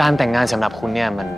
การแต่งงานสำหรับคุณเนี่ยมัน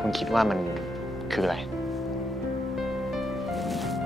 คุณคิดว่ามันคืออะไร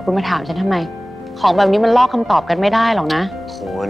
คุณมาถามฉันทำไม ของแบบนี้มันลอกคำตอบกันไม่ได้หรอกนะ คุณ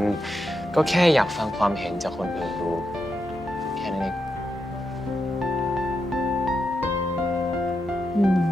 ก็แค่อยากฟังความเห็นจากคนอื่นดูแค่นั้นเองอืม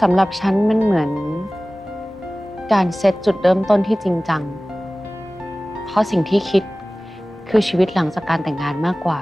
สำหรับฉันมันเหมือน การเซตจุดเริ่มต้นที่จริงจัง เพราะสิ่งที่คิด คือชีวิตหลังจากการแต่งงานมากกว่า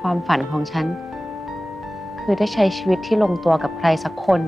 ความฝันของฉัน คือได้ใช้ชีวิตที่ลงตัวกับใครสักคน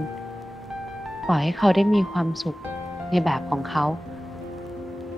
ปล่อยให้เขาได้มีความสุขในแบบของเขา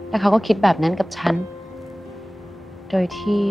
และเขาก็คิดแบบนั้นกับฉัน โดยที่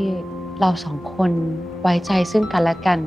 เราสองคนไว้ใจซึ่งกันและกัน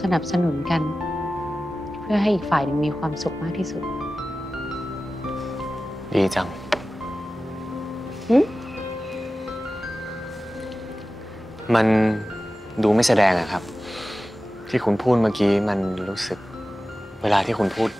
สนับสนุนกัน เพื่อให้อีกฝ่ายหนึ่งมีความสุขมากที่สุด ดีจังหึมั นดูไม่แสดงอะครับ ที่คุณพูดเมื่อกี้มันรู้สึก เวลาที่คุณพูด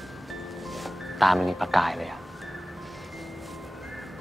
ตามันมีประกายเลยอะ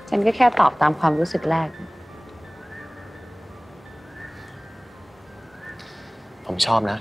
ฉันก็แค่ตอบตามความรู้สึกแรก ผมชอบนะ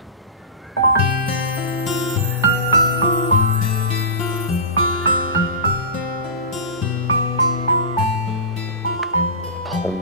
ผม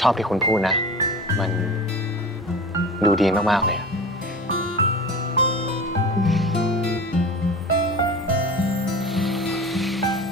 ชอบที่คุณพูดนะ มันดูดีมาก ๆ เลยอะ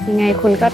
ยังไงคุณก็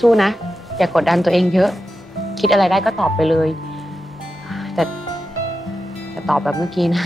สู้ๆนะ อย่ากกดดันตัวเองเยอะ คิดอะไรได้ก็ตอบไปเลย แต่แต่ตอบแบบเมื่อกี้นะ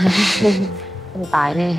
ต้องตายแน่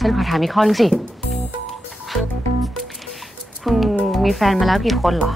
ฉันขอถามอีกข้อนึงสิ มีแฟนมาแล้วกี่คนเหรอ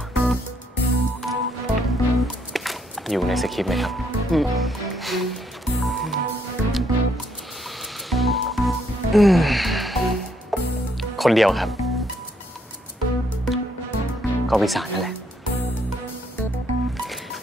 อยู่ในสคริปต์ไหมครับอืมคนเดียวครับ ก็วิสานั่นแหละ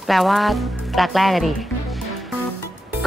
แปลว่ารักแรกอะดิ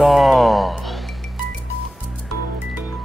ก็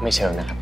ไม่เชิงนะครับ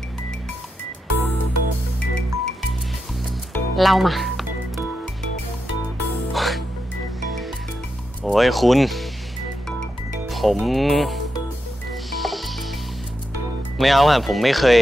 เล่ามา อ้ยคุณ ผม ไม่เอาอะผมไม่เคย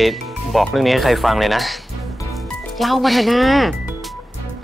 บอกเรื่องนี้ให้ใครฟังเลยนะ เล่ามาเถอะนะ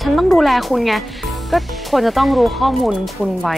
ฉันต้องดูแลคุณไง ก็ควรจะต้องรู้ข้อมูลคุณไว้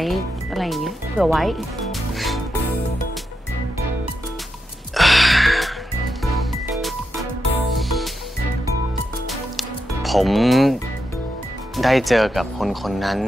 อะไรอย่างเงี้ยเผื่อไว้ ผมได้เจอกับคนคนนั้น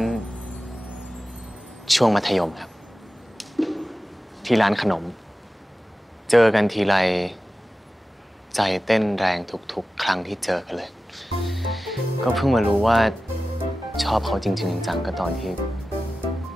ช่วงมัธยมครับ ที่ร้านขนม เจอกันทีไร ใจเต้นแรงทุกๆ ครั้งที่เจอกันเลย ก็เพิ่งมารู้ว่าชอบเขาจริงๆจังๆก็ตอนที่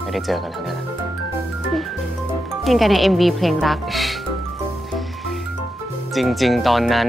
ไม่ได้เจอกันแล้วเนี่ยแหละยังกันใน MV เพลงรัก จริงๆ ตอนนั้น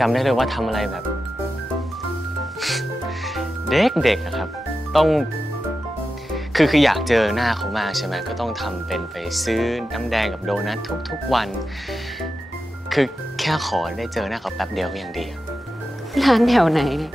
จำได้เลยว่าทำอะไรแบบ เด็กๆอะครับ ต้อง คือคืออยากเจอหน้าเขามากใช่ไหมก็ต้องทำเป็นไปซื้อน้ำแดงกับโดนัททุกๆวัน คือแค่ขอได้เจอหน้าเขาแป๊บเดียวก็ยังดีอะร้านแถวไหนเนี่ย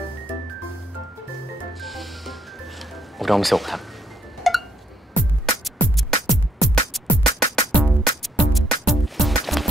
อุดมสุขครับ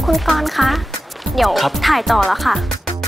คุณกรณ์คะ เดี๋ยวครับ ถ่ายต่อแล้วค่ะ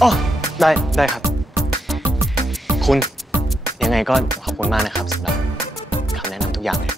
อ๋อได้ได้ครับ คุณยังไงก็ขอบคุณมากนะครับสำหรับ อย่างเลย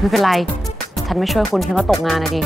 ไม่เป็นไร ฉันไม่ช่วยคุณฉันก็ตกงานนะดิ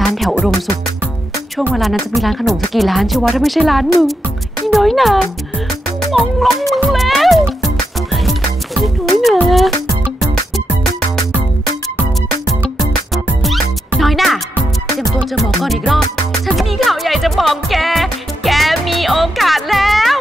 ร้านแถวอุดมสุข ช่วงเวลานั้นจะมีร้านขนมสักกี่ร้านชื่อว่าถ้าไม่ใช่ร้านมึงนี่น้อยหนามองลงมึงแล้วนี่น้อยหนาน้อยหนา จอหมอก่อนอีกรอบ ฉันมีข่าวใหญ่จะบอกแก แกมีโอกาสแล้ว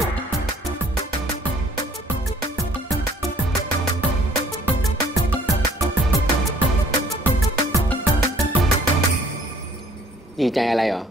ดีใจอะไรเหรอ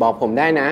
บอกผมได้นะ